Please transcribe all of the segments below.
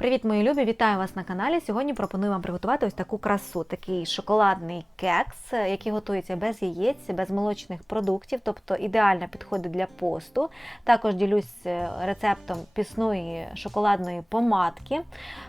Привіт, мої любі! Вітаю вас на каналі. Сьогодні пропоную вам приготувати ось таку красу, такий шоколадний кекс, який готується без яєць, без молочних продуктів, тобто ідеально підходить для посту. Також ділюсь е, рецептом пісної шоколадної помадки.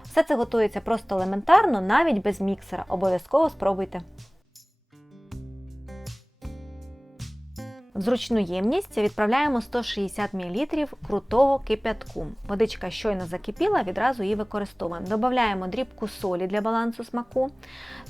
Все це готується просто елементарно, навіть без міксера. Обов'язково спробуйте. В зручну ємність відправляємо 160 мл крутого кип'ятку. Водичка щойно закипіла, відразу її використовуємо. Додаємо дрібку солі для балансу смаку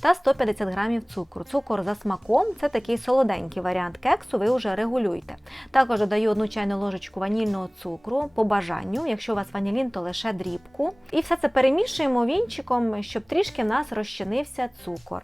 та 150 г цукру. Цукор за смаком це такий солоденький варіант кексу, ви вже регулюйте. Також додаю одну чайну ложечку ванільного цукру по бажанню. Якщо у вас ванілін, то лише дрібку. І все це перемішуємо вінчиком, щоб трішки в нас розчинився цукор.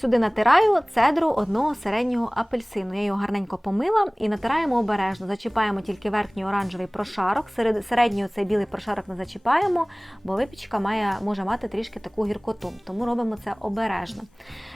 Сюди натираю цедру одного середнього апельсину. Я його гарненько помила і натираємо обережно. Зачіпаємо тільки верхній оранжевий прошарок. Серед середнього цей білий прошарок не зачіпаємо, бо випічка має, може мати трішки таку гіркоту, тому робимо це обережно.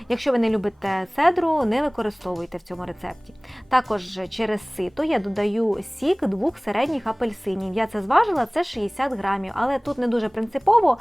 Якщо ви не любите цедру, не використовуйте в цьому рецепті. Також через сито я додаю сік двох середніх апельсинів. Я це зважила, це 60 грамів, але тут не дуже принципово.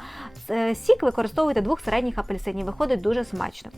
Е, сік використовуйте двох середніх апельсинів, виходить дуже смачно.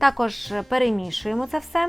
Також перемішуємо це все.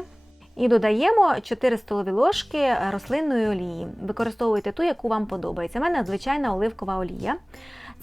І додаємо 4 столові ложки рослинної олії. Використовуйте ту, яку вам подобається. У мене звичайна оливкова олія.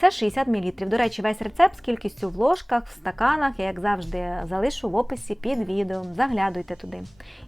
Це 60 мл. До речі, весь рецепт з кількістю в ложках, в стаканах, я, як завжди, залишу в описі під відео. Заглядуйте туди.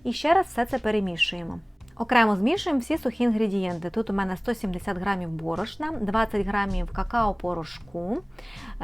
І ще раз все це перемішуємо. Окремо змішуємо всі сухі інгредієнти. Тут у мене 170 грамів борошна, 20 грамів какао-порошку.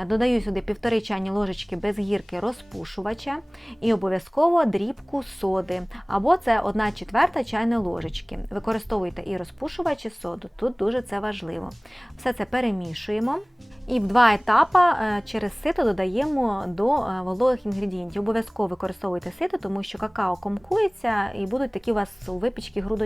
Додаю сюди 1,5 чайні ложечки без гірки розпушувача і обов'язково дрібку соди. Або це 1 четверта чайної ложечки. Використовуйте і розпушувач, і соду. Тут дуже це важливо. Все це перемішуємо. І в два етапи е, через сито додаємо до е, вологих інгредієнтів. Обов'язково використовуйте сито, тому що какао комкується і будуть такі у вас у випічки грудочки.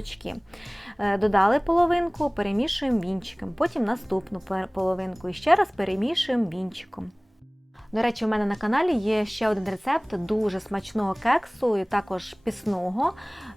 Е, додали половинку, перемішуємо вінчиком, потім наступну половинку і ще раз перемішуємо вінчиком. До речі, у мене на каналі є ще один рецепт дуже смачного кексу і також пісного.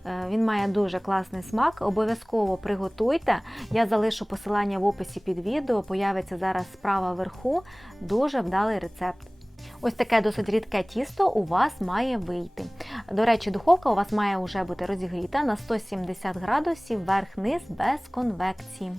Е, він має дуже класний смак. Обов'язково приготуйте. Я залишу посилання в описі під відео, появиться зараз справа вверху. Дуже вдалий рецепт. Ось таке досить рідке тісто у вас має вийти. До речі, духовка у вас має вже бути розігріта на 170 градусів верх-низ без конвекції.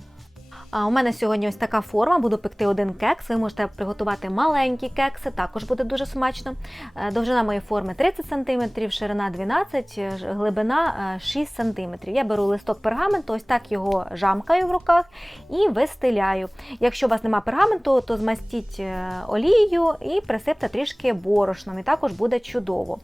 А у мене сьогодні ось така форма, буду пекти один кекс. Ви можете приготувати маленькі кекси, також буде дуже смачно. Е, довжина моєї форми 30 см, ширина 12 глибина 6 см. Я беру листок пергаменту, ось так його жамкаю в руках і вистеляю. Якщо у вас немає пергаменту, то змастіть е, олією і присипте трішки борошном, і також буде чудово.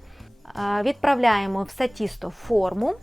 Е, відправляємо все тісто в форму.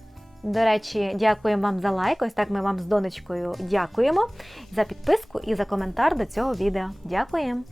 До речі, дякуємо вам за лайк. Ось так ми вам з донечкою дякуємо за підписку і за коментар до цього відео. Дякуємо!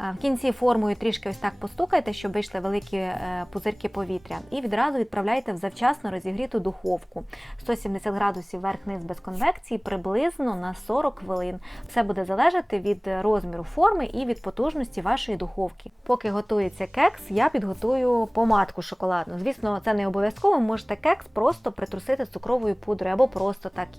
В кінці формою трішки ось так постукайте, щоб вийшли великі е, пузирки повітря. І відразу відправляйте в завчасно розігріту духовку 170 градусів верх-низ без конвекції приблизно на 40 хвилин. Все буде залежати від розміру форми і від потужності вашої духовки. Поки готується кекс, я підготую помадку шоколадну. Звісно, це не обов'язково, можете кекс просто притрусити цукровою пудрою або просто так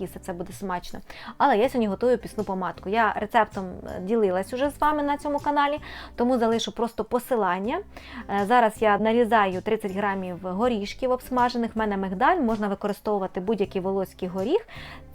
їсти, це буде смачно. Але я сьогодні готую пісну помадку. Я рецептом е, ділилась уже з вами на цьому каналі тому залишу просто посилання. Е, зараз я нарізаю 30 грамів горішків обсмажених, в мене мигдаль, можна використовувати будь-який волоський горіх.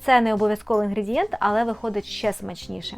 Це не обов'язковий інгредієнт, але виходить ще смачніше.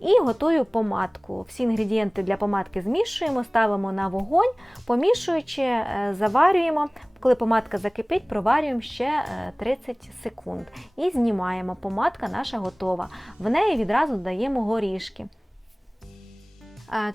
І готую помадку. Всі інгредієнти для помадки змішуємо, ставимо на вогонь, помішуючи, е, заварюємо. Коли помадка закипить, проварюємо ще 30 е, секунд. І знімаємо. Помадка наша готова. В неї відразу додаємо горішки.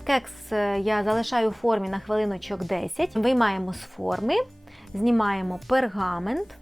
Кекс е, я залишаю у формі на хвилиночок 10. Виймаємо з форми, знімаємо пергамент.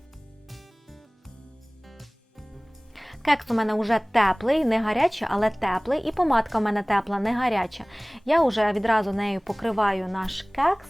Кекс у мене вже теплий, не гарячий, але теплий. І помадка у мене тепла, не гаряча. Я вже відразу нею покриваю наш кекс.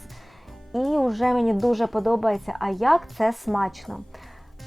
І вже мені дуже подобається, а як це смачно.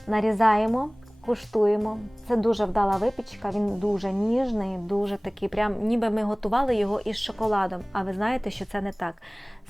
Нарізаємо Куштуємо. Це дуже вдала випічка, він дуже ніжний, дуже такий, прям ніби ми готували його із шоколадом. А ви знаєте, що це не так.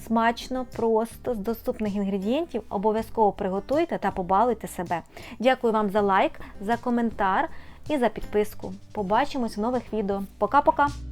Смачно, просто з доступних інгредієнтів обов'язково приготуйте та побалуйте себе. Дякую вам за лайк, за коментар і за підписку. Побачимось в нових відео. Пока-пока!